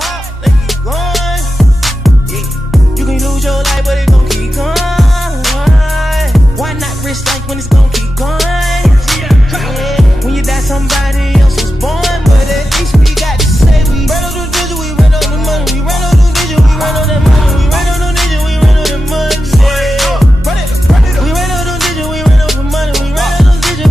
talk, they keep going. Yeah. You can lose your life, but it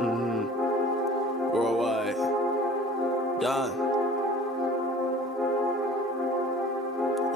Mm-hmm. Worldwide. Done.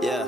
Yeah.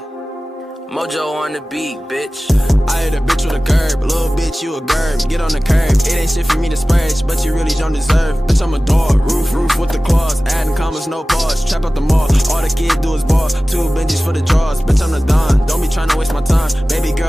Mojo on the beat, bitch. I hit a bitch with a curb, little bitch, you a gerb. Get on the curb, it ain't shit for me to splurge, but you really don't deserve. Bitch, I'm a dog, roof, roof with the claws, adding commas, no pause. Trap out the mall, all the kid do is ball. Two Benjis for the draws, bitch, I'm the don. Don't be trying to waste my time.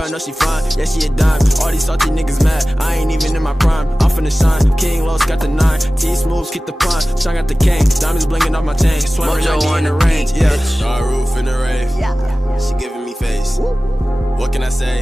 Girl, know she fine, yeah, she a dime. All these salty niggas mad, I ain't even in my prime. I'm finna shine, King Los got the nine, T smooths, keep the pun. Sean got the king, diamonds blinking off my chain. Swearing Mojo on the the range, beat, yeah. bitch. Star roof in the rave, yeah. she giving me face. What can I say?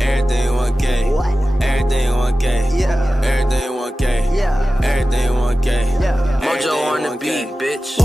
Everything 1K. Everything 1K. Yeah. Everything 1K. Yeah. Everything 1K. Yeah. Mojo on the 1K. beat, bitch.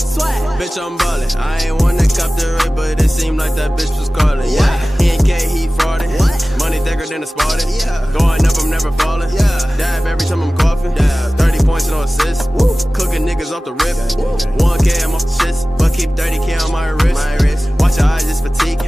Swag. Bitch, I'm ballin'. I ain't wanna cop the rate, but it seemed like that bitch was calling. Yeah. What? Money thicker than a Spartan. Yeah. Going up, I'm never falling. Yeah. Dab every time I'm coughing. Dab. 30 points, no assists. Woo. Cooking niggas off the rip. Woo. 1K, I'm off the shits. But keep 30K on my wrist. My wrist. Watch your eyes, just fatigue.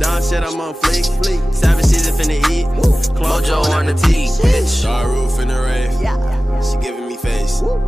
Down shit, I'm on fleek. Fleek. Savage season finna eat. Close Mojo on the appetit. beat, bitch. Star roof in the rave. Yeah. She giving me face. Woo.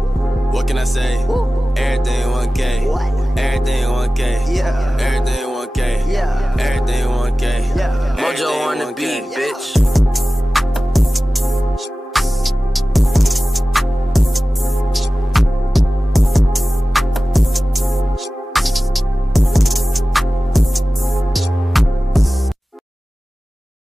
What can I say? Woo. Everything 1K. What? Everything 1K. Yeah.